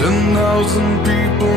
Ten thousand people,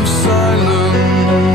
of silence.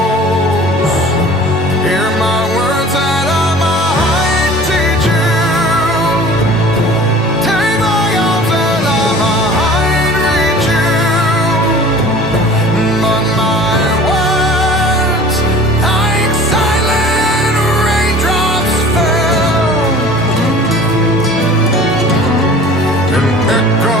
It goes.